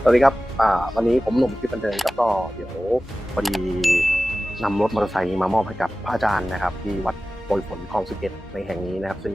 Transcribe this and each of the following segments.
สวัสดีครับ อ่า วันนี้ผมหนุ่มที่บันเทิงครับก็เดี๋ยวพอดีนำรถมอเตอร์ไซค์มามอบให้กับพระอาจารย์นะครับ ที่วัดโปรยฝนคลองสิบเอ็ดในแห่งนี้นะครับ ซึ่ง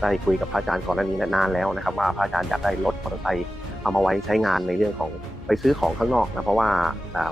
ได้คุยกับพระอาจารย์ก่อนหน้านี้นานแล้วนะครับ ว่าพระอาจารย์อยากได้รถมอเตอร์ไซค์เอามาไว้ใช้งานในเรื่องของไปซื้อของข้างนอกนะเพราะว่า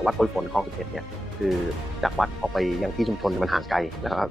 วัดโปรยฝนคลองสิบเอ็ดเนี่ยคือจากวัดออกไปยังที่ชุมชนมันห่างไกลนะครับ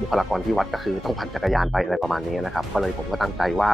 บุคลากรที่วัดก็คือต้องปั่นจักรยานไปอะไรประมาณนี้นะครับ ก็เลยผมก็ตั้งใจว่า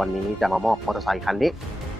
วันนี้จะมามอบมอเตอร์ไซค์คันนี้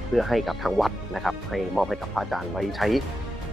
เพื่อให้กับทางวัดนะครับ ให้มอบให้กับพระอาจารย์ไว้ใช้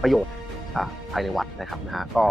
ประโยชน์ภายในวัดนะครับนะฮะก็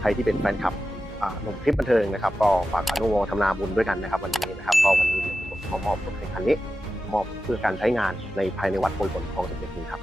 ใครที่เป็นแฟนคลับหนุ่มคลิปบันเทิงนะครับ ก็ฝากอนุโมทนาบุญด้วยกันนะครับ วันนี้นะครับก็วันนี้ผมขอมอบรถคันนี้มอบเพื่อการใช้งานในภายในวัดโพยผลคลองสมเด็จนี้ครับ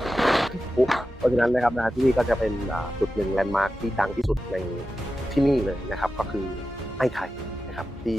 เพราะฉะนั้นนะครับนะที่นี่ก็จะเป็นจุดหนึ่งแลนด์มาร์คที่ดังที่สุดในที่นี่เลยนะครับ ก็คือไอ้ไข่นะครับที่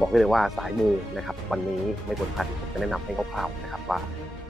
บอกได้เลยว่าสายมูนะครับวันนี้ไม่ควรพลาดผมจะแนะนำให้คร่าวๆนะครับว่า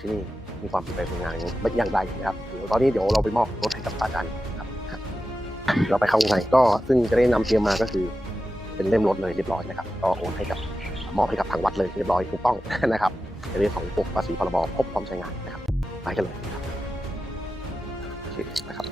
ที่นี่มีความเป็นไปเป็นงานอย่างไรนะครับเดี๋ยวตอนนี้เดี๋ยวเราไปมอบรถให้กับอาจารย์ครับเราไปเข้าข้างในก็ซึ่งจะได้นำเตรียมมาก็คือ เป็นเล่มรถเลยเรียบร้อยนะครับก็โอนให้กับมอบให้กับทางวัดเลยเรียบร้อยถูกต้องนะครับในเรื่องของพวกภาษีพรบครบพร้อมใช้งานนะครับไปกันเลยนะครับโอเคนะครับ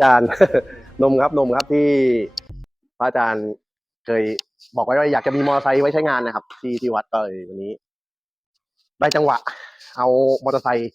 อาจารย์นมครับนมครับที่พระอาจารย์เคยบอกไว้ว่าอยากจะมีมอเตอร์ไซค์ไว้ใช้งานนะครับ ที่ที่วัดก็เลยวันนี้ ได้จังหวะ เอามอเตอร์ไซค์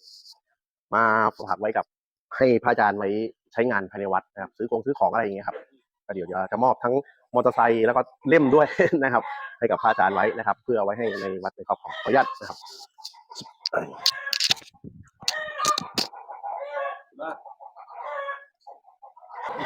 มาฝากไว้กับ ให้พระอาจารย์ไว้ใช้งานภายในวัดนะครับ ซื้อของซื้อของอะไรอย่างเงี้ยครับก็เดี๋ยวจะมอบทั้งมอเตอร์ไซค์แล้วก็เล่มด้วยนะครับ ให้กับพระอาจารย์ไว้นะครับ เพื่อไว้ให้ในวัดในครอบครองขออนุญาตนะครับ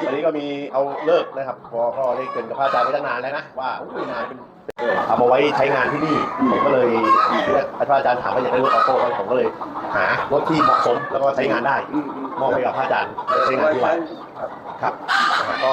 อันนี้ก็มีเอาเลิกนะครับพอก็ได้เกินกับพระอาจารย์ไว้ตั้งนานแล้วนะว่าอุ้ยนานเป็นเอามาไว้ใช้งานที่นี่ผมก็เลยพระอาจารย์ถามว่าอยากได้รถออโต้ผมก็เลย หารถที่เหมาะสมแล้วก็ใช้งานได้มอบให้กับพระอาจารย์ใช้งานที่วัดครับก็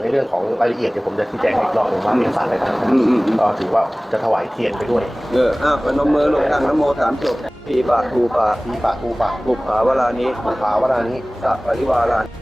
ในเรื่องของรายละเอียดเดี๋ยวผมจะชี้แจงอีกรอบหนึ่งว่าเอกสารอะไรต่างๆก็ถือว่าจะถวายเทียนไปด้วย เอออ้าวพนมมือลงตั้งนโมสามจบปีปะทูปะทีปะทูปะบุปผาวลานิบุปภาวรานี้สัพปริวารานิ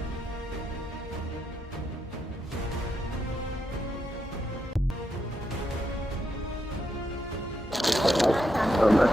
เอามา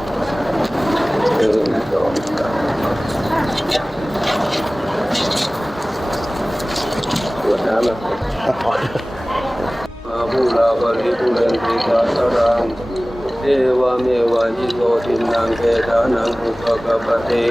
หนึ่งสองสามปวดน้ำนะมาบูราบริปุเรนติกาสรังเอวาเมวะอิโตทินังเกตานังอุปกปปติ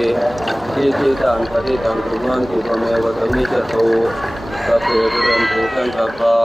ทิทิตังปฏิตังตุมันตุปเมวะตมิจโตสัพเพปุเรนตุสังคปา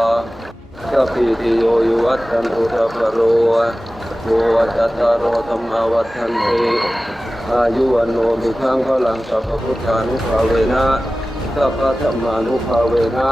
สัพพิติโยยุวัตตันตุสัพพะโร ยวัจตารโรธรรมาวัฏทันติอายุวันโนสุขังพลังสัพพพุทธานุภาเวนะสัพพะธรรมานุภาเวนะ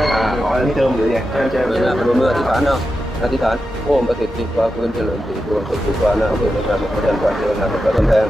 อ่าอ๋ออันนี้เติมหรือไงเจอเมื่อเมื่ออธิษฐานเนาะอธิษฐานโอ้มประสิทธิ์ฟ้าพื้นเจริญสีดวงสุขวานาเพื่อในการพระจันทร์กว่าเจริญงานพระกำแพง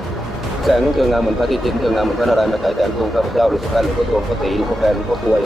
แสงนุ่งเทืองงามเหมือนพระอาทิตย์ทิ้งเทืองงามเหมือนพระนารายณ์มาฉายแสงดวงข้าพเจ้าหรือพระการหรือพระดวงพระศรีหรือพระแพรหรือพระป่วย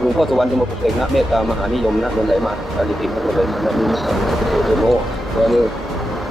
หลวงพ่อสวรรค์จงมาปลุกเสกนะเมตตามหานิยมนะเดินไหลมาการจิติพระตัวเลยนะมีนะโอ้โหตัวมือ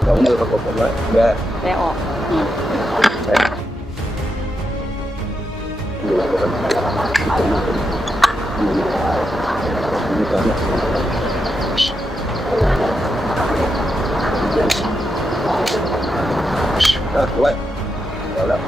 สองมือประกบกันไว้แบะแปลออกอืมอยู่กันมีกันเนี่ยอะไว้เอาแล้ว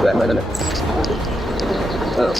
แหวนไว้แล้วนะเออ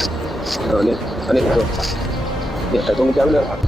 เออนี่อันนี้ตัวเนี่ยใส่ตรงจ้าเลยครับ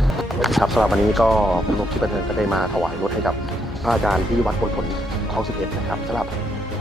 สำหรับวันนี้ก็ผมลงคลิปบันเทิงก็ได้มาถวายรถให้กับ พระอาจารย์ที่วัดบนผลคลองสิบเอ็ดนะครับสำหรับ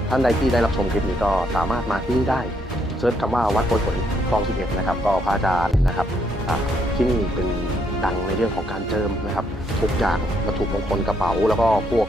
ท่านใดที่ได้รับชมคลิปนี้ก็สามารถมาที่นี่ได้เซิร์ชคำว่าวัดบนผลคลองสิบเอ็ดนะครับ ก็พระอาจารย์นะครับที่นี่เป็นดังในเรื่องของการเจิมนะครับทุกอย่างวัตถุมงคลกระเป๋า แล้วก็พวก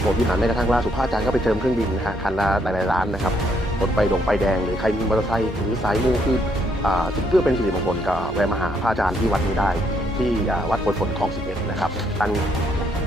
โบสถ์วิหารแม้กระทั่งล่าสุดพระอาจารย์ก็ไปเจิมเครื่องบินนะฮะคันละหลายๆล้านนะครับรถไฟดงไฟแดงหรือใครมีมอเตอร์ไซค์หรือสายมูคืออ่าเพื่อเป็นสิริมงคลก็แวะมาหาพระอาจารย์ที่วัดนี้ได้ ที่วัดโพดฝนคลอง11นะครับท่าน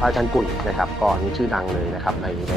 ระอาจารย์กุยนะครับก็อันนี้ชื่อดังเลยนะครับในใน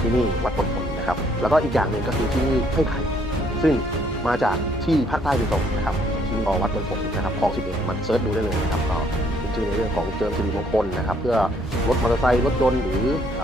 ที่นี่วัดโพธิ์ฝนนะครับ แล้วก็อีกอย่างหนึ่งก็คือที่นี่ไผ่ไข่ซึ่งมาจากที่ภาคใต้โดยตรงนะครับที่มอวัดโพธิ์ฝนนะครับคลอง11มันเซิร์ชดูได้เลยนะครับก็เป็นชื่อในเรื่องของเจิมสิริมงคลนะครับ เพื่อรถมอเตอร์ไซค์รถยนต์หรืออ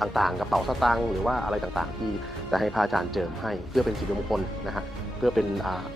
ต่างๆกระเป๋าสตางค์หรือว่าอะไรต่างๆ ที่จะให้พระอาจารย์เจิมให้เพื่อเป็นสิริมงคลนะฮะเพื่อเป็น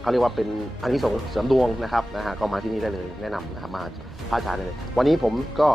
เขาเรียกว่าเป็นอันนี้ส่งเสริมดวงนะครับนะฮะก็มาที่นี่ได้เลยแนะนำนะครับมาพระอาจารย์ได้เลย วันนี้ผมก็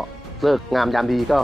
เลิกงามยามดีก็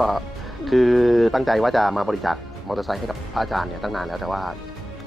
คือตั้งใจว่าจะมาบริจาคมอเตอร์ไซค์ให้กับพระอาจารย์เนี่ยตั้งนานแล้วแต่ว่า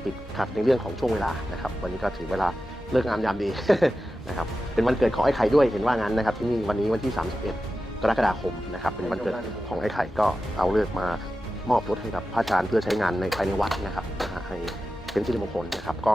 ติดขัดในเรื่องของช่วงเวลานะครับวันนี้ก็ถึงเวลาเลิกงามยามดีนะครับเป็นวันเกิดของไอ้ไข่ด้วยเห็นว่างั้นนะครับที่นี่วันนี้วันที่ 31 กรกฎาคมนะครับเป็นวันเกิดของไอ้ไข่ก็เอาเลือกมามอบรถให้กับพระอาจารย์เพื่อใช้งานในภายในวัดนะครับให้เป็นสิริมงคลนะครับก็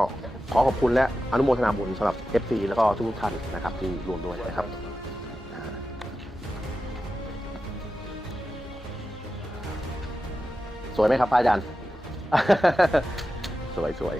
ขอขอบคุณและอนุโมทนาบุญสำหรับ FC แล้วก็ทุกท่านนะครับที่รวมด้วยนะครับ สวยไหมครับพระอาจารย์ สวยสวย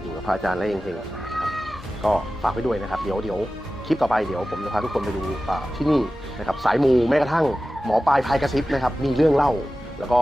อยู่กับพระอาจารย์และเฮงๆนะครับก็ฝากไว้ด้วยนะครับ เดี๋ยวเดี๋ยวคลิปต่อไปเดี๋ยวผมจะพาทุกคนไปดูที่นี่นะครับ สายมูแม้กระทั่งหมอปลายพายกระซิบนะครับ มีเรื่องเล่า แล้วก็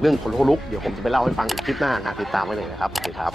เรื่องขนลุก เดี๋ยวผมจะไปเล่าให้ฟังอีกคลิปหน้านะติดตามไว้เลยนะครับโอเคครับ